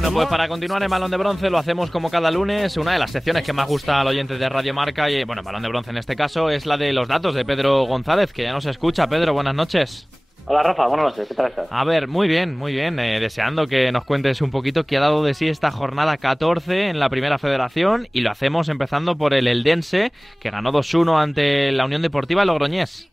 Bueno, pues para continuar en Balón de Bronce lo hacemos como cada lunes. Una de las secciones que más gusta al oyente de Radio Marca, y bueno, Balón de Bronce en este caso, es la de los datos de Pedro González, que ya nos escucha. Pedro, buenas noches. Hola Rafa, buenas noches, ¿qué tal estás? A ver, muy bien, muy bien. Eh, deseando que nos cuentes un poquito qué ha dado de sí esta jornada 14 en la primera federación y lo hacemos empezando por el Eldense, que ganó 2-1 ante la Unión Deportiva Logroñés.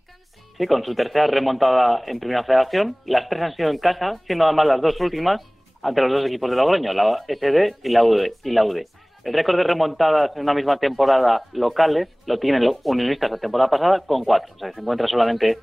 Sí, con su tercera remontada en primera federación. Las tres han sido en casa, siendo además las dos últimas ante los dos equipos de Logroño, la SD y la UD. Y la UD. El récord de remontadas en una misma temporada locales lo tienen los unionistas la temporada pasada con cuatro, o sea que se encuentra solamente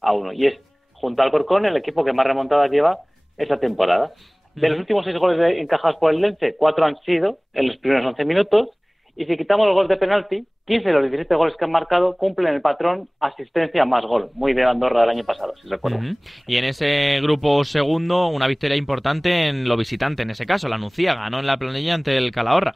a uno. Y es, junto al Corcón, el equipo que más remontadas lleva esa temporada. De los últimos seis goles de, encajados por el Lense, cuatro han sido en los primeros 11 minutos y si quitamos los goles de penalti, 15 de los 17 goles que han marcado cumplen el patrón asistencia más gol, muy de Andorra del año pasado, si recuerdo. Y en ese grupo segundo, una victoria importante en lo visitante, en ese caso, la Nucía ganó en la planilla ante el Calahorra.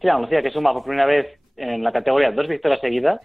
Sí, la Nucía que suma por primera vez en la categoría dos victorias seguidas,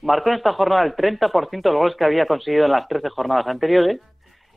marcó en esta jornada el 30% de los goles que había conseguido en las 13 jornadas anteriores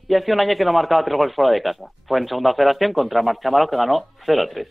y hace un año que no marcaba tres goles fuera de casa. Fue en segunda federación contra Marchamalo que ganó 0-3.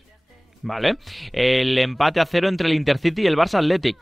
Vale. El empate a cero entre el Intercity y el Barça Athletic.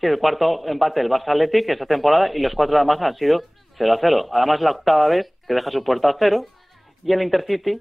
Sí, el cuarto empate del Barça Athletic esta temporada y los cuatro además han sido 0 a 0. Además, la octava vez que deja su puerta a cero y el Intercity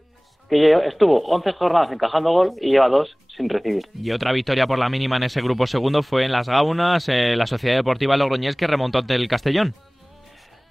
que estuvo 11 jornadas encajando gol y lleva dos sin recibir. Y otra victoria por la mínima en ese grupo segundo fue en Las Gaunas, eh, la Sociedad Deportiva Logroñés que remontó ante el Castellón.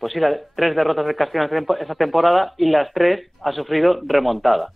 Pues sí, tres derrotas del Castellón esa temporada y las tres ha sufrido remontada.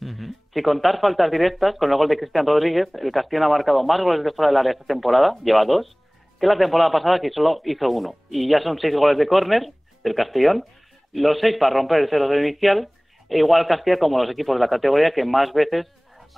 Si contar faltas directas, con el gol de Cristian Rodríguez, el Castellón ha marcado más goles de fuera del área esta temporada, lleva dos, que la temporada pasada que solo hizo uno. Y ya son seis goles de córner del Castellón, los seis para romper el cero de inicial, e igual Castilla como los equipos de la categoría que más veces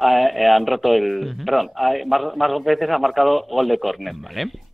eh, han roto el... Perdón, más, veces ha marcado gol de córner.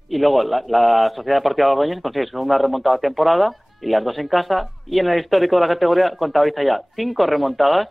Y luego la, Sociedad Deportiva Borgoñés consigue una remontada temporada y las dos en casa. Y en el histórico de la categoría contabiliza ya cinco remontadas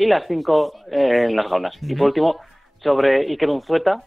y las cinco eh, en las gaunas. Y por último, sobre Iker Unzueta,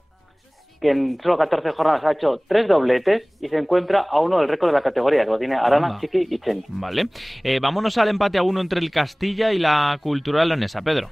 que en solo 14 jornadas ha hecho tres dobletes y se encuentra a uno del récord de la categoría, que lo tiene Arana, Chiqui y Chen. Vale. Eh, vámonos al empate a uno entre el Castilla y la Cultural Leonesa, Pedro.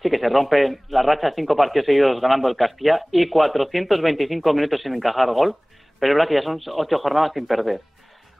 Sí, que se rompe la racha cinco partidos seguidos ganando el Castilla y 425 minutos sin encajar gol, pero es verdad que ya son ocho jornadas sin perder.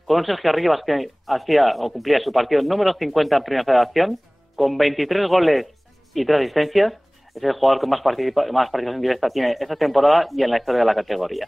Con Sergio Arribas que hacía o cumplía su partido número 50 en Primera Federación, con 23 goles y tres asistencias. Es el jugador que más, participa, más participación directa tiene esta temporada y en la historia de la categoría.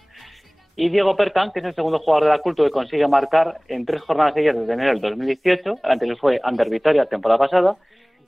Y Diego Percan, que es el segundo jugador de la culto que consigue marcar en tres jornadas seguidas desde enero del 2018. El anterior fue Ander Vitoria, temporada pasada.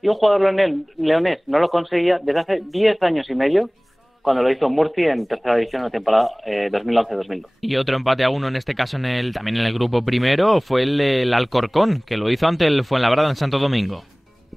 Y un jugador leonés no lo conseguía desde hace 10 años y medio, cuando lo hizo Murci en tercera división la temporada 2011-2012. Eh, y otro empate a uno, en este caso en el, también en el grupo primero, fue el, el Alcorcón, que lo hizo ante el Fuenlabrada en Santo Domingo.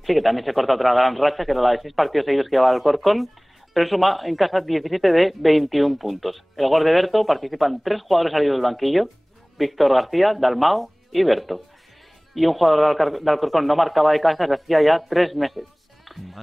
Sí, que también se corta otra gran racha, que era la de seis partidos seguidos que llevaba el Corcón, pero suma en casa 17 de 21 puntos. El gol de Berto participan tres jugadores salidos del banquillo, Víctor García, Dalmao y Berto. Y un jugador de Alcorcón no marcaba de casa desde hacía ya tres meses.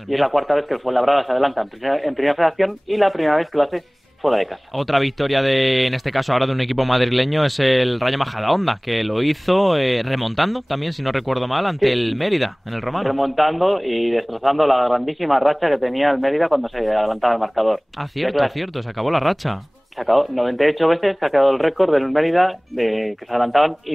y es la cuarta vez que el Fuenlabrada se adelanta en en primera federación y la primera vez que lo hace de casa. Otra victoria de, en este caso ahora de un equipo madrileño es el Rayo Majadahonda, que lo hizo eh, remontando también, si no recuerdo mal, ante el Mérida en el Romano. Remontando y destrozando la grandísima racha que tenía el Mérida cuando se adelantaba el marcador. Ah, cierto, cierto, se acabó la racha. Se acabó 98 veces, se ha quedado el récord del Mérida de que se adelantaban y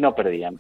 no perdían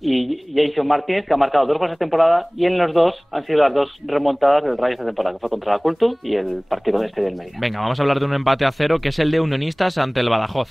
y Jason Martínez, que ha marcado dos goles esta temporada, y en los dos han sido las dos remontadas del Rayo esta temporada, que fue contra la Cultu y el partido de este del Mérida. Venga, vamos a hablar de un empate a cero, que es el de Unionistas ante el Badajoz.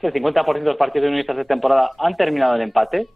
el 50% de los partidos de Unionistas de temporada han terminado en empate,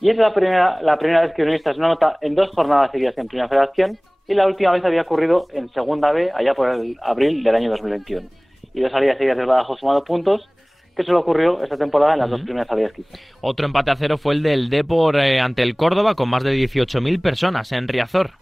y es la primera, la primera vez que Unionistas no anota en dos jornadas seguidas en Primera Federación, y la última vez había ocurrido en Segunda B, allá por el abril del año 2021. Y dos salidas seguidas del Badajoz sumando puntos, que solo ocurrió esta temporada en las dos primeras salidas que Otro empate a cero fue el del Depor eh, ante el Córdoba con más de 18.000 personas en Riazor.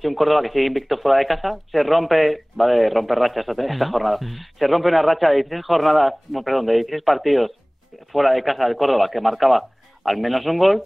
Sí, un Córdoba que sigue invicto fuera de casa, se rompe, vale, romper racha esta, jornada, se rompe una racha de 16 jornadas, no, perdón, de 16 partidos fuera de casa del Córdoba que marcaba al menos un gol.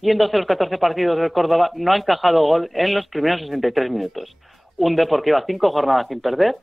Y en 12 de los 14 partidos del Córdoba no ha encajado gol en los primeros 63 minutos. Un Depor que iba cinco jornadas sin perder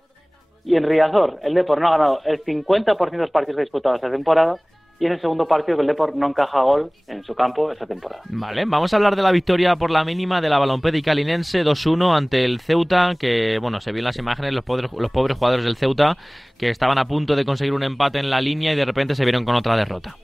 y en Riazor, el Depor no ha ganado el 50% de los partidos disputados esta temporada y es el segundo partido que el Deport no encaja gol en su campo esta temporada. Vale, vamos a hablar de la victoria por la mínima de la Balompédica Linense 2-1 ante el Ceuta, que bueno, se vio en las imágenes los pobres, los pobres jugadores del Ceuta que estaban a punto de conseguir un empate en la línea y de repente se vieron con otra derrota.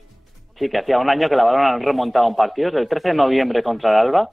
Sí, que hacía un año que la Balón han remontado un partido, el 13 de noviembre contra el Alba,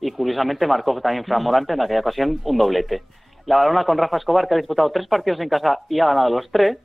y curiosamente marcó también Fran Morante en aquella ocasión un doblete. La Balona con Rafa Escobar, que ha disputado tres partidos en casa y ha ganado los tres,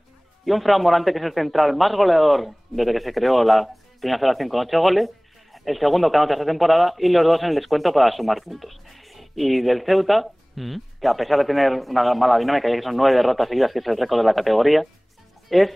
y un Fran Morante que es el central más goleador desde que se creó la primera federación con ocho goles, el segundo que anota esta temporada y los dos en el descuento para sumar puntos. Y del Ceuta, mm. que a pesar de tener una mala dinámica, ya que son nueve derrotas seguidas, que es el récord de la categoría, es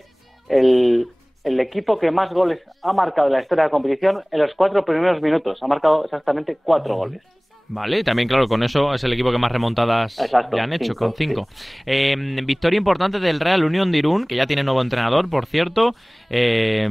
el, el equipo que más goles ha marcado en la historia de la competición en los cuatro primeros minutos. Ha marcado exactamente cuatro goles. Vale, también claro, con eso es el equipo que más remontadas ya han hecho, con cinco. Eh, victoria importante del Real Unión de Irún, que ya tiene nuevo entrenador, por cierto. Eh,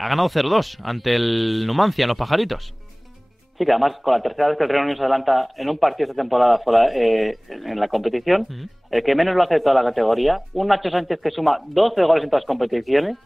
ha ganado 0-2 ante el Numancia en los pajaritos. Sí, que además con la tercera vez que el Real Unión se adelanta en un partido esta temporada fuera, eh, en la competición, el que menos lo hace de toda la categoría, un Nacho Sánchez que suma 12 goles en todas las competiciones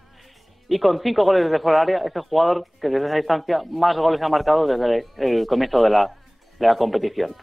y con 5 goles desde fuera del área es el jugador que desde esa distancia más goles ha marcado desde el comienzo de la, de la competición.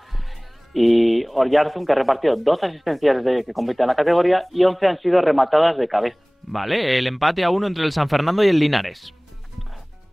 Y Orjarzun, que ha repartido dos asistencias desde que compite en la categoría y 11 han sido rematadas de cabeza. Vale, el empate a uno entre el San Fernando y el Linares.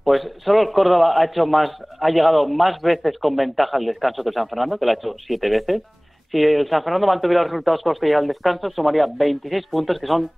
Pues solo el Córdoba ha hecho más, ha llegado más veces con ventaja al descanso que el San Fernando, que lo ha hecho siete veces. Si el San Fernando mantuviera los resultados con los que llega al descanso, sumaría 26 puntos, que son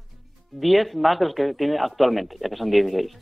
10 más de los que tiene actualmente, ya que son 16.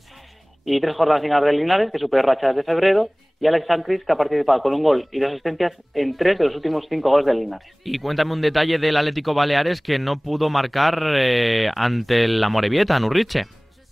Y tres jornadas sin ganar de Linares, que superó racha desde febrero, y Alex Sancris, que ha participado con un gol y dos asistencias en tres de los últimos cinco goles del Linares. Y cuéntame un detalle del Atlético Baleares que no pudo marcar eh, ante la Morevieta, Nurriche.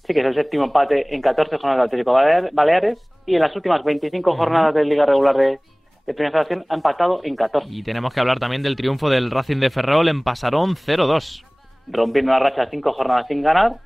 Sí, que es el séptimo empate en 14 jornadas del Atlético Baleares y en las últimas 25 jornadas de Liga Regular de, de Primera Federación ha empatado en 14. Y tenemos que hablar también del triunfo del Racing de Ferrol en Pasarón 0-2. Rompiendo una racha de cinco jornadas sin ganar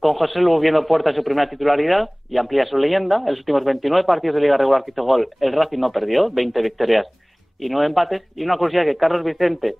con José Lugo viendo puerta en su primera titularidad y amplía su leyenda. En los últimos 29 partidos de Liga Regular que hizo gol, el Racing no perdió, 20 victorias y 9 empates. Y una curiosidad que Carlos Vicente,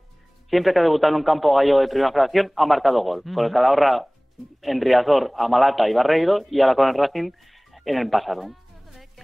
siempre que ha debutado en un campo gallego de primera federación, ha marcado gol. Con el Calahorra en Riazor, a Malata y Barreiro, y ahora con el Racing en el pasado.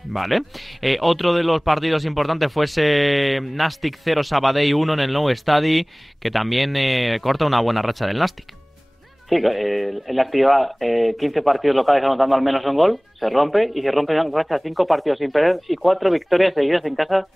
Vale. Eh, otro de los partidos importantes fue ese Nastic 0 Sabadell 1 en el Nou Stadi, que también eh, corta una buena racha del Nastic. Sí, él eh, activa eh, 15 partidos locales anotando al menos un gol, se rompe y se rompe en racha 5 partidos sin perder y 4 victorias seguidas en casa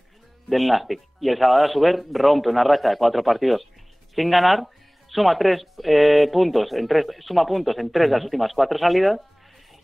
del Nastic. Y el sábado a su vez rompe una racha de 4 partidos sin ganar, suma tres eh, puntos en tres, suma puntos en tres de las últimas 4 salidas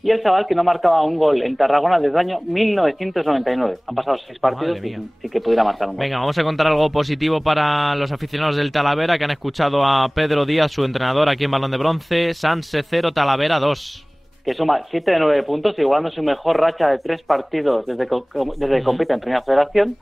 y el chaval que no marcaba un gol en Tarragona desde el año 1999. Han pasado seis partidos y que pudiera marcar un gol. Venga, vamos a contar algo positivo para los aficionados del Talavera que han escuchado a Pedro Díaz, su entrenador aquí en Balón de Bronce. Sanse 0, Talavera 2 que suma 7 de 9 puntos, igualando su mejor racha de tres partidos desde que, desde que compite en Primera Federación.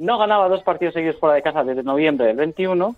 No ganaba dos partidos seguidos fuera de casa desde noviembre del 21.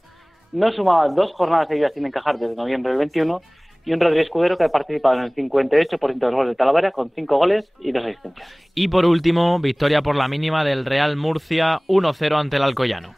No sumaba dos jornadas seguidas sin encajar desde noviembre del 21 y un Rodríguez Escudero que ha participado en el 58% de los goles de Talavera con 5 goles y 2 asistencias. Y por último, victoria por la mínima del Real Murcia 1-0 ante el Alcoyano.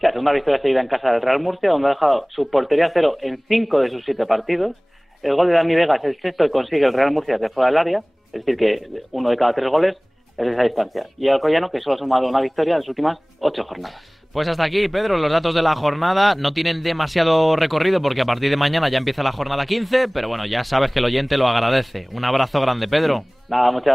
Sí, hace una victoria seguida en casa del Real Murcia, donde ha dejado su portería cero en 5 de sus 7 partidos. El gol de Dani Vega es el sexto que consigue el Real Murcia de fuera del área, es decir, que uno de cada tres goles es de esa distancia. Y el Alcoyano, que solo ha sumado una victoria en las últimas 8 jornadas. Pues hasta aquí, Pedro, los datos de la jornada no tienen demasiado recorrido porque a partir de mañana ya empieza la jornada 15, pero bueno, ya sabes que el oyente lo agradece. Un abrazo grande, Pedro. Nada, muchas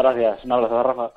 gracias. Un abrazo, Rafa.